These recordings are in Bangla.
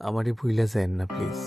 আমারে ভুইলা যায়েন না, প্লিজ।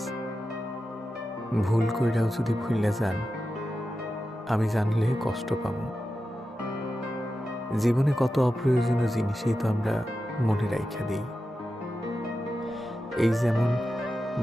ভুল কইরাও যদি ভুইলা যান, আমি জানলে কষ্ট পাব। জীবনে কত অপ্রয়োজনীয় জিনিসই তো আমরা মনে রাইখা দিই। এই যেমন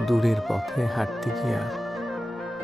দূরের পথে হাঁটতে গিয়া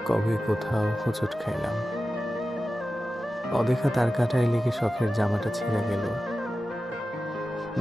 কবে কোথাও হোঁচট খাইলাম। অদেখা তার কাটায় লেগে শখের জামাটা ছিঁড়া গেল।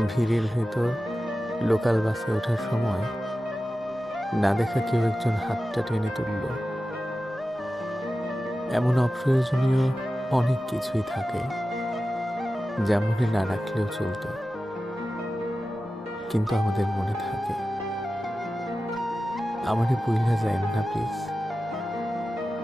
ভিড়ের ভেতর লোকাল বাসে ওঠার সময় না দেখা কেউ একজন হাতটা টেনে তুলল। এমন অপ্রয়োজনীয় অনেক কিছুই থাকে যা মনে না রাখলেও চলতো। কিন্তু আমাদের মনে থাকে আমারে বইলা যায় না, প্লিজ।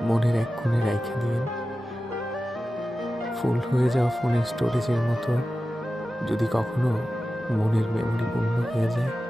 মনের এক কোণে রাইখা দিয়েন। ফুল হয়ে যাওয়া ফোনের স্টোরেজের মতো যদি কখনো মনের মেমরি পূর্ণ হয়ে যায়।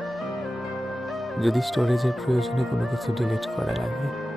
যদি স্টোরেজের প্রয়োজনে কোনো কিছু ডিলিট করা লাগে,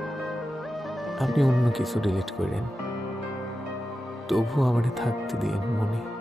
আপনি অন্য কিছু ডিলিট করেন। তবু আমারে থাকতে দিন মনে।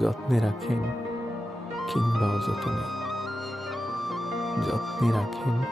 যত্নে রাখেন কিংবা অযত্নে। যত্নে রাখেন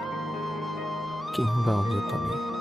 কিংবা অযত্নে।